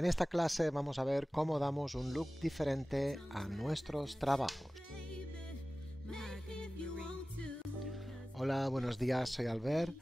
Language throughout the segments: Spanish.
En esta clase vamos a ver cómo damos un look diferente a nuestros trabajos. Hola, buenos días, soy Albert.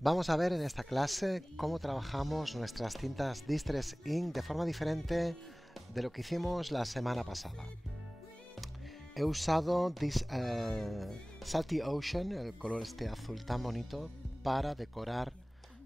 Vamos a ver en esta clase cómo trabajamos nuestras tintas Distress Ink de forma diferente de lo que hicimos la semana pasada. He usado this, eh, Salty Ocean, el color este azul tan bonito, para decorar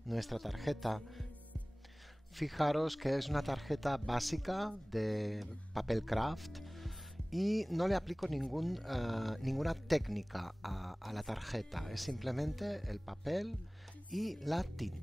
nuestra tarjeta. Fijaros que es una tarjeta básica de papel craft y no le aplico eh, ninguna técnica a, a la tarjeta. Es simplemente el papel y la tinta.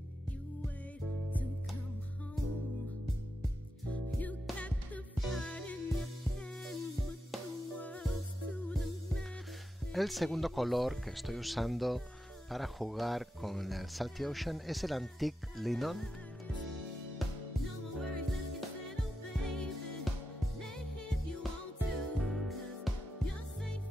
El segundo color que estoy usando para jugar con el Salty Ocean es el Antique Linen.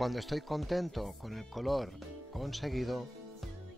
Cuando estoy contento con el color conseguido,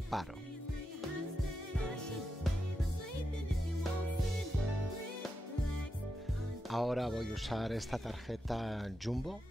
paro. Ahora voy a usar esta tarjeta Jumbo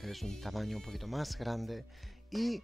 es un tamaño un poquito más grande y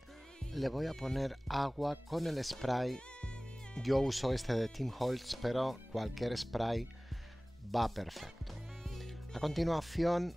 le voy a poner agua con el spray yo uso este de Tim Holtz pero cualquier spray va perfecto a continuación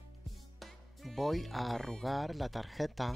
voy a arrugar la tarjeta.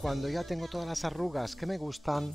Cuando ya tengo todas las arrugas que me gustan,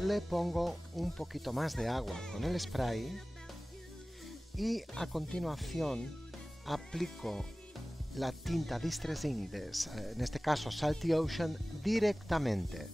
le pongo un poquito más de agua con el spray y a continuación aplico la tinta Distress Ink, en este caso Salty Ocean, directamente.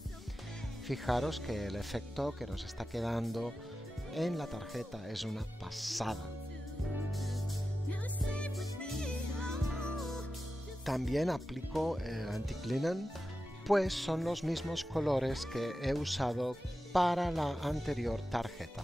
Fijaros que el efecto que nos está quedando en la tarjeta es una pasada. También aplico el Anti-Linen pues son los mismos colores que he usado para la anterior tarjeta.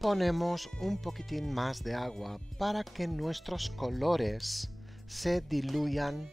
Ponemos un poquitín más de agua para que nuestros colores se diluyan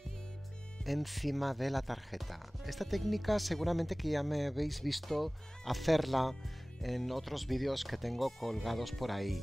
encima de la tarjeta. Esta técnica seguramente que ya me habéis visto hacerla en otros vídeos que tengo colgados por ahí.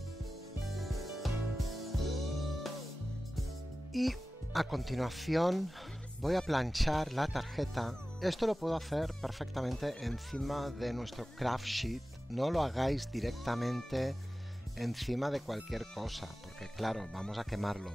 Y a continuación voy a planchar la tarjeta. Esto lo puedo hacer perfectamente encima de nuestro craft sheet. No lo hagáis directamente encima de cualquier cosa, porque claro, vamos a quemarlo.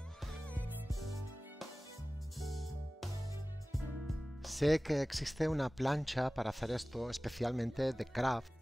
Sé que existe una plancha para hacer esto, especialmente de craft,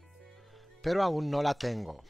pero aún no la tengo.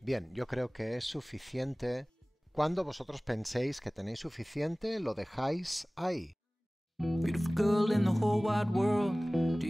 Bien, yo creo que es suficiente. Cuando vosotros penséis que tenéis suficiente, lo dejáis ahí.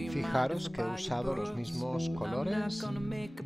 Fijaros que he usado los mismos colores,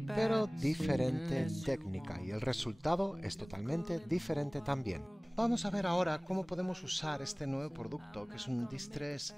pero diferente técnica y el resultado es totalmente diferente también. Vamos a ver ahora cómo podemos usar este nuevo producto que es un Distress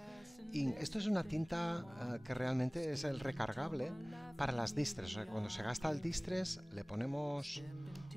Ink. Esto es una tinta eh, que realmente es el recargable para las Distress. cuando se gasta el Distress le ponemos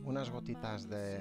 unas gotitas de,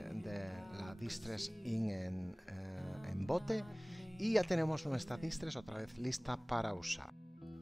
la Distress Ink en, eh, en bote y ya tenemos nuestra Distress otra vez lista para usar.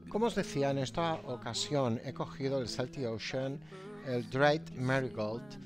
Como os decía, en esta ocasión he cogido el Salty Ocean, el Dried Marigold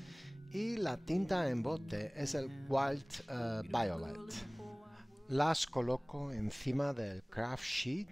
y la tinta en bote es el Wild uh, Violet. Las coloco encima del craft sheet.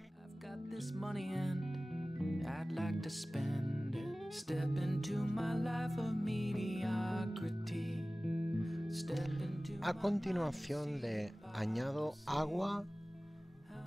A continuación le añado agua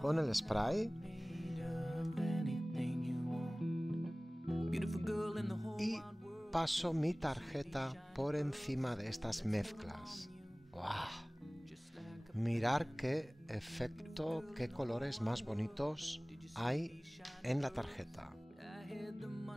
con el spray y paso mi tarjeta por encima de estas mezclas. ¡Wow! Mirar qué efecto, qué colores más bonitos hay en la tarjeta.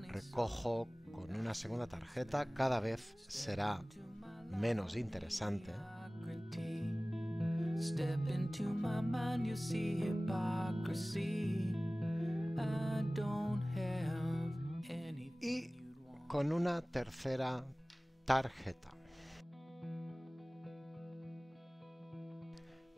Recojo con una segunda tarjeta, cada vez será menos interesante. y con una tercera tarjeta.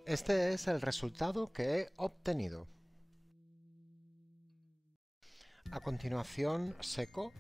Este es el resultado que he obtenido. A continuación, seco.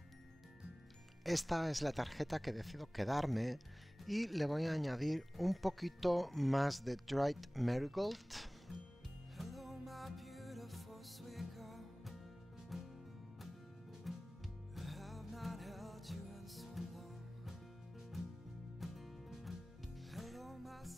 Esta es la tarjeta que decido quedarme y le voy a añadir un poquito más de dried marigold.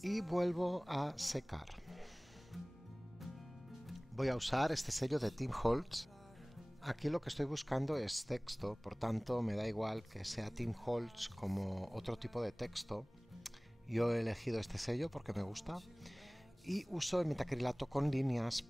y vuelvo a secar. Voy a usar este sello de Tim Holtz. Aquí lo que estoy buscando es texto, por tanto me da igual que sea Tim Holtz como otro tipo de texto. Yo he elegido este sello porque me gusta y uso el metacrilato con líneas,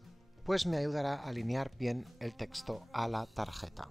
pues me ayudará a alinear bien el texto a la tarjeta.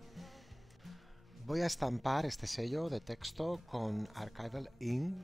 Voy a estampar este sello de texto con Archival Ink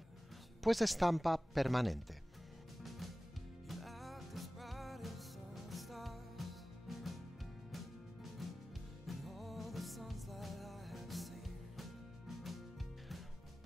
pues estampa permanente.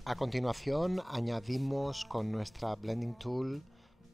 A continuación añadimos con nuestra Blending Tool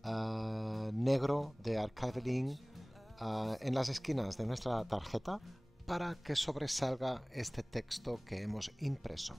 eh, negro de Archivaling uh, en las esquinas de nuestra tarjeta para que sobresalga este texto que hemos impreso.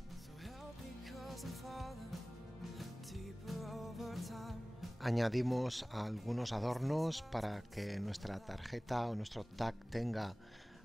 añadimos algunos adornos para que nuestra tarjeta o nuestro tag tenga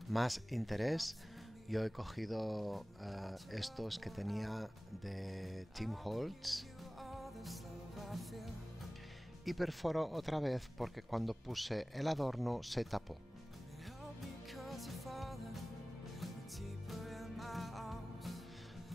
más interés. Yo he cogido eh, estos que tenía de Tim Holtz y perforo otra vez porque cuando puse el adorno se tapó.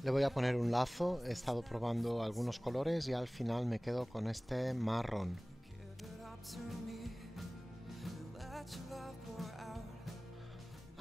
Le voy a poner un lazo, he estado probando algunos colores y al final me quedo con este marrón.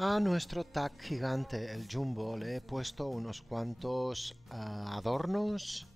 A nuestro tag gigante, el jumbo, le he puesto unos cuantos ah, adornos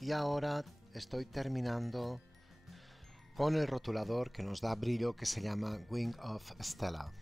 y ahora estoy terminando con el rotulador que nos da brillo que se llama Wing of Stella.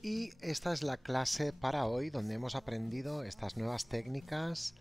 Y esta es la clase para hoy donde hemos aprendido estas nuevas técnicas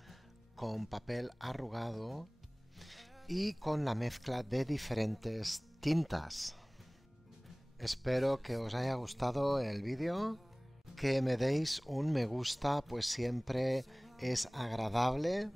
con papel arrugado y con la mezcla de diferentes tintas. Espero que os haya gustado el vídeo, que me deis un me gusta pues siempre es agradable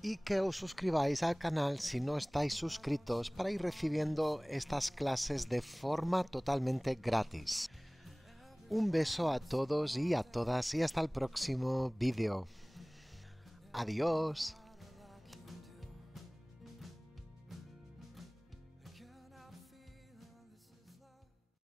y que os suscribáis al canal si no estáis suscritos para ir recibiendo estas clases de forma totalmente gratis. Un beso a todos y a todas y hasta el próximo vídeo. Adiós.